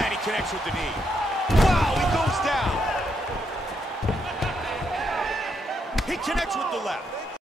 And he connects with the knee. Wow, he goes down. He connects with the left.